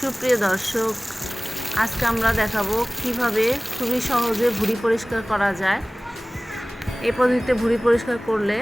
সুপ্রিয় দর্শক, আজকে আমরা দেখাবো কীভাবে খুবই সহজে ভুঁড়ি পরিষ্কার করা যায়। এই পদ্ধতিতে ভুঁড়ি পরিষ্কার করলে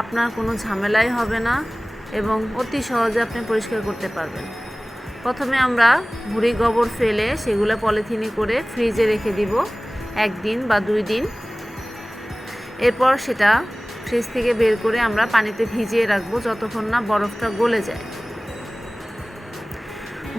আপনার কোনো ঝামেলাই হবে না এবং অতি সহজে আপনি পরিষ্কার করতে পারবেন। প্রথমে আমরা ভুঁড়ি গোবর ফেলে সেগুলো পলিথিনে করে ফ্রিজে রেখে দিব একদিন বা দুই দিন। এরপর সেটা ফ্রিজ থেকে বের করে আমরা পানিতে ভিজিয়ে রাখব যতক্ষণ না বরফটা গলে যায়।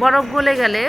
বরফ গলে গেলে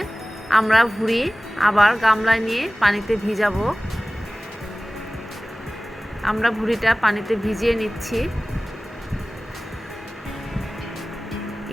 আমরা ভুঁড়ি আবার গামলায় নিয়ে পানিতে ভিজাবো। আমরা ভুঁড়িটা পানিতে ভিজিয়ে নিচ্ছি।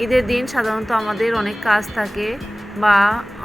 ঈদের দিন সাধারণত আমাদের অনেক কাজ থাকে বা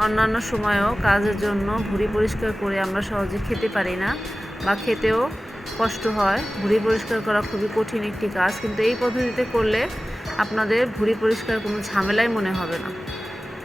অন্যান্য সময়েও কাজের জন্য ভুঁড়ি পরিষ্কার করে আমরা সহজে খেতে পারি না বা খেতেও কষ্ট হয়। ভুঁড়ি পরিষ্কার করা খুবই কঠিন একটি কাজ, কিন্তু এই পদ্ধতিতে করলে আপনাদের ভুঁড়ি পরিষ্কার কোনো ঝামেলাই মনে হবে না।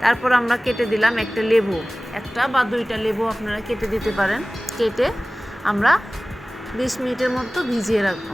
তারপর আমরা কেটে দিলাম একটা লেবু। একটা বা দুইটা লেবু আপনারা কেটে দিতে পারেন। কেটে আমরা বিশ মিনিটের মতো ভিজিয়ে রাখব।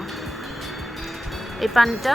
এই পানিটা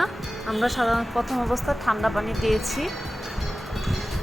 আমরা সাধারণত প্রথম অবস্থা ঠান্ডা পানি দিয়েছি।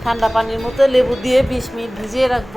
ঠান্ডা পানির মতো লেবু দিয়ে বিশ মিনিট ভিজিয়ে রাখব।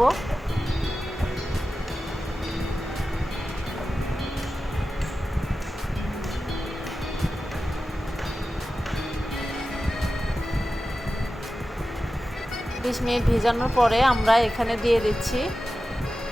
বিশ মিনিট ভেজানোর পরে আমরা এখানে দিয়ে দিচ্ছি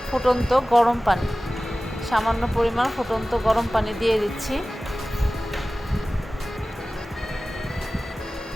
ফুটন্ত গরম পানি। সামান্য পরিমাণ ফুটন্ত গরম পানি দিয়ে দিচ্ছি।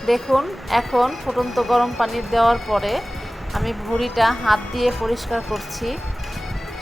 দেখুন, এখন ফুটন্ত গরম পানি দেওয়ার পরে আমি ভুঁড়িটা হাত দিয়ে পরিষ্কার করছি।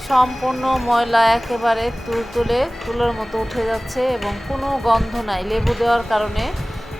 সম্পূর্ণ ময়লা একেবারে তুল তুলে তুলোর মতো উঠে যাচ্ছে এবং কোনো গন্ধ নাই। লেবু দেওয়ার কারণে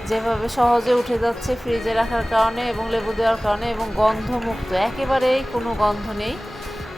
যেভাবে সহজে উঠে যাচ্ছে ফ্রিজে রাখার কারণে এবং লেবু দেওয়ার কারণে এবং গন্ধমুক্ত, একেবারেই কোনো গন্ধ নেই।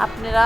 আপনারা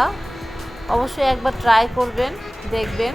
অবশ্যই একবার ট্রাই করবেন, দেখবেন।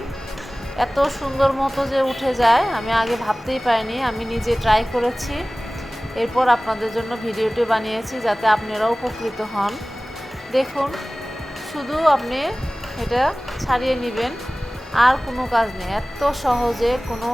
এত সুন্দর মতো যে উঠে যায়, আমি আগে ভাবতেই পারিনি, আমি নিজে ট্রাই করেছি। এরপর আপনাদের জন্য ভিডিওটি বানিয়েছি যাতে আপনারা উপকৃত হন। দেখুন, শুধু আপনি এটা ছাড়িয়ে নেবেন, আর কোনো কাজ নেই। এত সহজে কোনো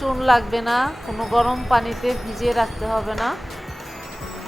চুন লাগবে না, কোনো গরম পানিতে ভিজিয়ে রাখতে হবে না।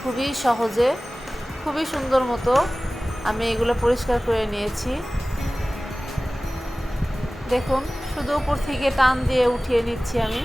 খুবই সহজে, খুবই সুন্দর মতো আমি এগুলো পরিষ্কার করে নিয়েছি। দেখুন, শুধু উপর থেকে টান দিয়ে উঠিয়ে নিচ্ছি আমি।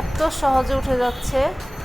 এত সহজে উঠে যাচ্ছে,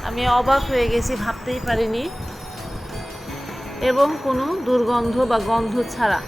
আমি অবাক হয়ে গেছি, ভাবতেই পারিনি। এবং কোনো দুর্গন্ধ বা গন্ধ ছাড়া।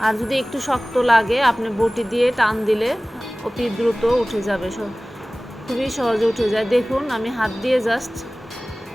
আর যদি একটু শক্ত লাগে, আপনি বটি দিয়ে টান দিলে অতি দ্রুত উঠে যাবে। খুবই সহজে উঠে যায়। দেখুন, আমি হাত দিয়ে জাস্ট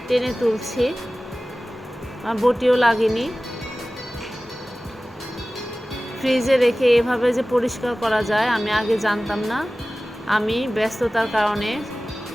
টেনে তুলছি। আর বটিও লাগেনি। ফ্রিজে রেখে এভাবে যে পরিষ্কার করা যায়, আমি আগে জানতাম না। আমি ব্যস্ততার কারণে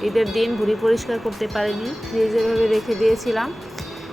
ঈদের দিন ভুঁড়ি পরিষ্কার করতে পারিনি। ফ্রিজে এভাবে রেখে দিয়েছিলাম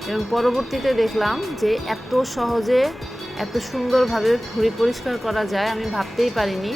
এবং পরবর্তীতে দেখলাম যে এত সহজে এত সুন্দরভাবে ভুঁড়ি পরিষ্কার করা যায় আমি ভাবতেই পারিনি।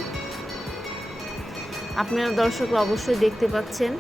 আপনারা দর্শকরা অবশ্যই দেখতে পাচ্ছেন।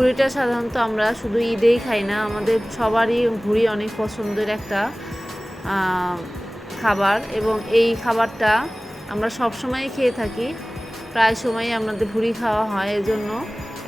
ভুড়িটা সাধারণত আমরা শুধু ঈদেই খাই না, আমাদের সবারই ভুড়ি অনেক পছন্দের একটা খাবার এবং এই খাবারটা আমরা সবসময় খেয়ে থাকি, প্রায় সময়ই আমাদের ভুড়ি খাওয়া হয়, এজন্য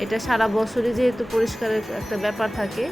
এটা সারা বছরই যেহেতু পরিষ্কারের একটা ব্যাপার থাকে,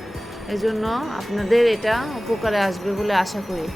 এজন্য আপনাদের এটা উপকারে আসবে বলে আশা করি।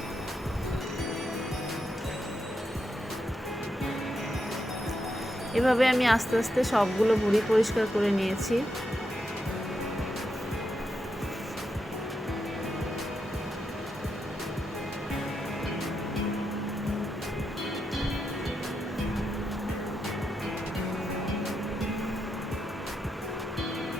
এভাবে আমি আস্তে আস্তে সবগুলো ভুড়ি পরিষ্কার করে নিয়েছি।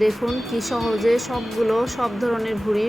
দেখুন কি সহজে সবগুলো, সব ধরনের ভুঁড়ি।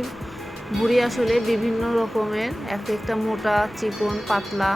ভুঁড়ি আসলে বিভিন্ন রকমের, এক একটা মোটা, চিকন, পাতলা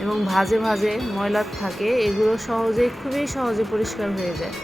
এবং ভাজে ভাজে ময়লার থাকে। এগুলো সহজেই, খুবই সহজে পরিষ্কার হয়ে যায়।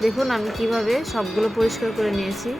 দেখুন আমি কীভাবে সবগুলো পরিষ্কার করে নিয়েছি।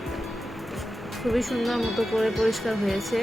খুবই সুন্দর মতো করে পরিষ্কার হয়েছে।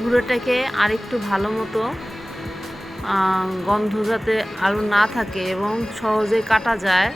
গুঁড়োটাকে আরেকটু ভালো মতো গন্ধ যাতে আরও না থাকে এবং সহজে কাটা যায়।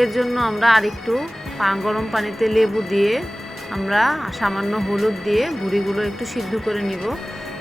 এর জন্য আমরা আরেকটু গরম পানিতে লেবু দিয়ে আমরা সামান্য হলুদ দিয়ে ভুড়িগুলো একটু সিদ্ধ করে নিব।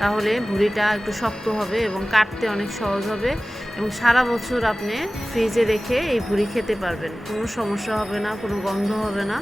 তাহলে ভুড়িটা একটু শক্ত হবে এবং কাটতে অনেক সহজ হবে এবং সারা বছর আপনি ফ্রিজে রেখে এই ভুড়ি খেতে পারবেন। কোনো সমস্যা হবে না, কোনো গন্ধ হবে না।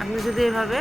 আপনি যদি এভাবে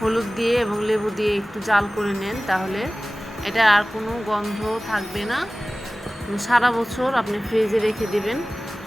হলুদ দিয়ে এবং লেবু দিয়ে একটু জাল করে নেন, তাহলে এটা আর কোনো গন্ধ থাকবে না। সারা বছর আপনি ফ্রিজে রেখে দিবেন,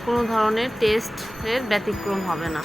কোনো ধরনের টেস্টের ব্যতিক্রম হবে না।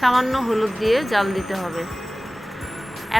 সামান্য হলুদ দিয়ে জাল দিতে হবে।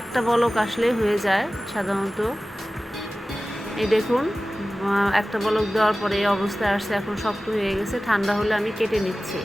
একটা বলক আসলে হয়ে যায় সাধারণত। এই দেখুন একটা বলক দেওয়ার পরে এই অবস্থায় আসছে, এখন শক্ত হয়ে গেছে, ঠান্ডা হলে আমি কেটে নিচ্ছি।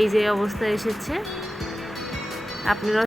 এই যে অবস্থায় এসেছে। আপনারা